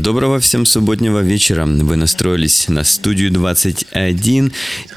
Доброго всем субботнего вечера. Вы настроились на студию 21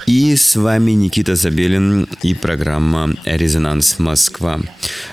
и с вами Никита Забелин и программа «Резонанс Москва».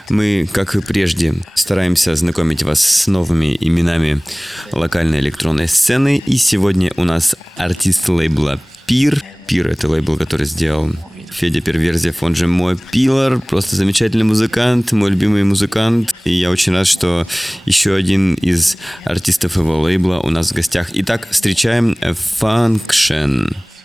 Мы, как и прежде, стараемся знакомить вас с новыми именами локальной электронной сцены. И сегодня у нас артист лейбла «Пир». «Пир» — это лейбл, который сделал Федя Перверзев, он же мой пилор, просто замечательный музыкант, мой любимый музыкант. И я очень рад, что еще один из артистов его лейбла у нас в гостях. Итак, встречаем Function.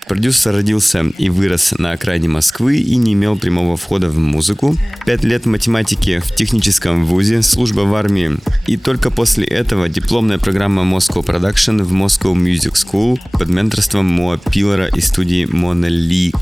Продюсер родился и вырос на окраине Москвы и не имел прямого входа в музыку. Пять лет математики в техническом вузе, служба в армии. И только после этого дипломная программа Moscow Production в Moscow Music School под менторством Моа Пиллера из студии Monolith.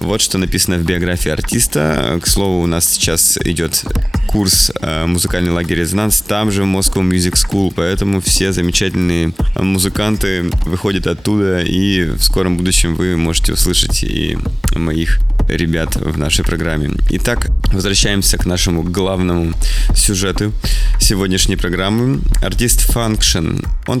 Вот что написано в биографии артиста. К слову, у нас сейчас идет курс э, музыкальный лагерь «Резонанс», там же Moscow Music School, поэтому все замечательные музыканты выходят оттуда, и в скором будущем вы можете услышать и моих ребят в нашей программе. Итак, возвращаемся к нашему главному сюжету сегодняшней программы. Артист Function. Он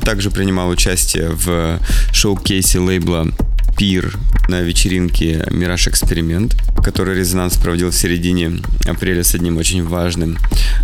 также принимал участие в шоу-кейсе лейбла пир на вечеринке «Мираж Эксперимент», который «Резонанс» проводил в середине апреля с одним очень важным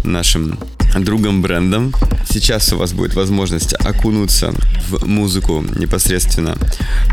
нашим другом брендом. Сейчас у вас будет возможность окунуться в музыку непосредственно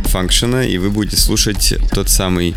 фанкшена, и вы будете слушать тот самый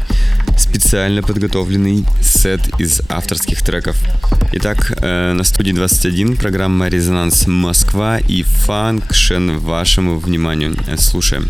специально подготовленный сет из авторских треков. Итак, э, на студии 21 программа «Резонанс Москва» и фанкшен вашему вниманию. Слушаем.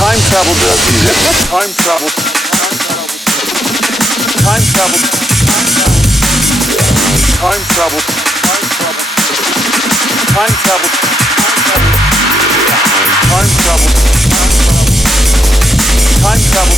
Time travel. does. Time travel. Time travel. Time travel. Time travel. Time travel. Time travel. Time travel. Time travel.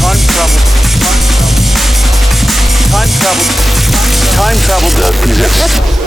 Time travel. Time travel. Time travel does exist.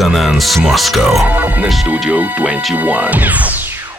Резонанс Москва. На студию 21.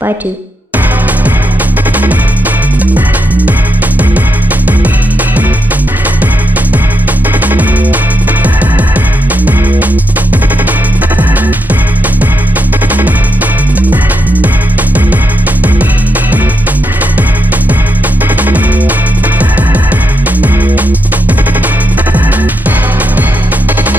Bye, two.